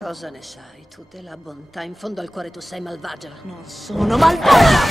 Cosa ne sai tu della bontà? In fondo al cuore tu sei malvagia. Non sono malvagia!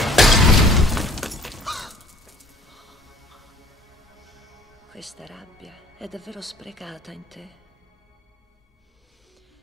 Questa rabbia è davvero sprecata in te.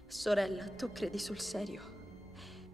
Sorella, tu credi sul serio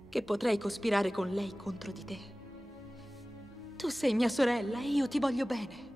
che potrei cospirare con lei contro di te? Tu sei mia sorella e io ti voglio bene.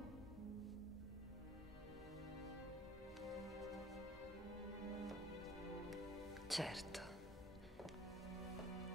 Certo.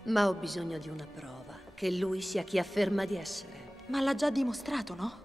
Ma ho bisogno di una prova, che lui sia chi afferma di essere. Ma l'ha già dimostrato, no?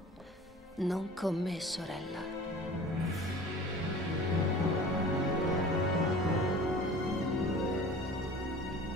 Non con me, sorella.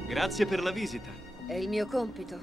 Grazie per la visita. È il mio compito,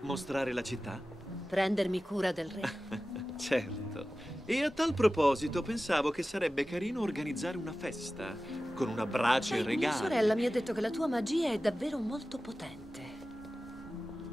Mostrare la città? prendermi cura del re. Certo. E a tal proposito pensavo che sarebbe carino organizzare una festa con una brace e mia sorella mi ha detto che la tua magia è davvero molto potente.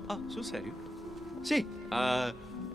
Ah, sul serio? Sì. ah,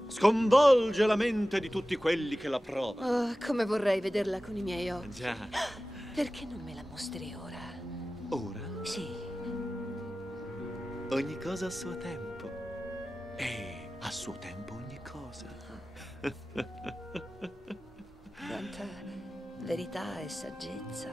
sconvolge la mente di tutti quelli che la provano. Oh, come vorrei vederla con i miei occhi. Già. Perché non me la mostri ora? Ora Sì, ogni cosa a suo tempo. E a suo tempo. quanta verità e saggezza.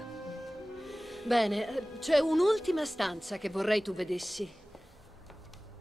Bene, c'è un'ultima stanza che vorrei tu vedessi.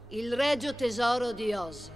Il regio tesoro di Oz.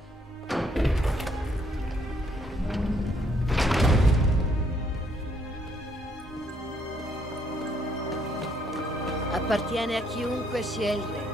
Appartiene a chiunque sia il re.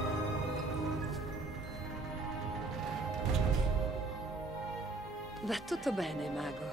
Va tutto bene, mago.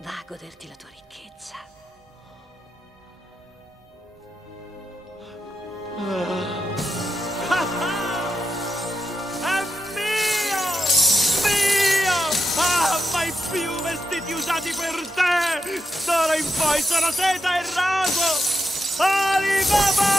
Va a goderti la tua ricchezza. È mio! Mio! Ah, mai più vestiti usati per te! D'ora in poi sono seta e raso! Alibaba!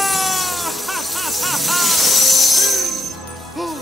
Oh,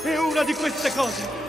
e una di queste cose!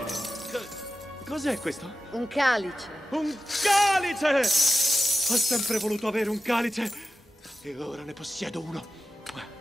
Co- cos'è questo? Un calice. Un calice! Ho sempre voluto avere un calice e ora ne possiedo uno.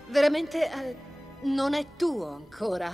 Veramente eh, non è tuo ancora.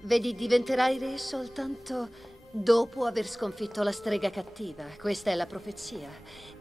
Vedi, diventerai re soltanto dopo aver sconfitto la strega cattiva. Questa è la profezia.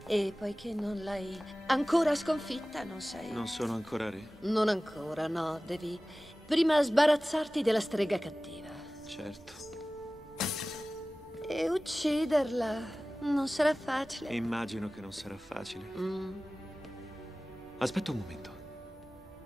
E poiché non l'hai ancora sconfitta, non sei. Non sono ancora re, Non ancora, no. Devi prima sbarazzarti della strega cattiva. certo. Ucciderla. Non sarà facile. Immagino che non sarà facile. Mm. Aspetta un momento.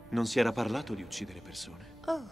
Non si era parlato di uccidere persone. Oh,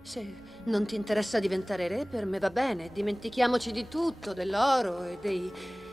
se non ti interessa diventare re, per me va bene. Dimentichiamoci di tutto, dell'oro e dei,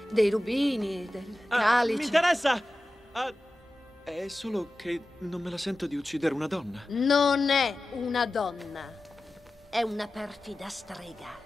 dei rubini, del calice. mi interessa! Ah, è solo che non me la sento di uccidere una donna. Non è una donna, è una perfida strega.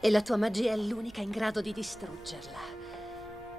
E la tua magia è l'unica in grado di distruggerla.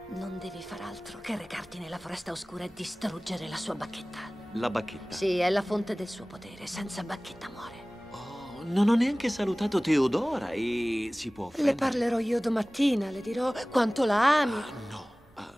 Non devi far altro che recarti nella foresta oscura e distruggere la sua bacchetta. La bacchetta. Sì, è la fonte del suo potere. Senza bacchetta muore. Oh, non ho neanche salutato Teodora e si può offendere. Le parlerò io domattina, le dirò quanto la ami. Ah, no. ah,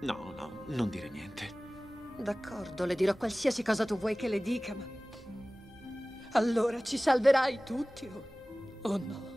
no, no, non dire niente. D'accordo, le dirò qualsiasi cosa tu vuoi che le dica, ma... Allora ci salverai tutti o, o no?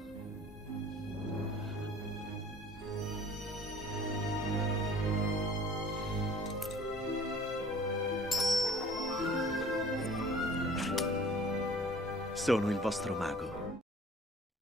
Sono il vostro mago.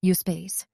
U-Space.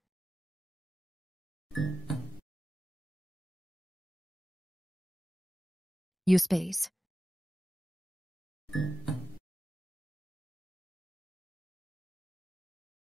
U-Space.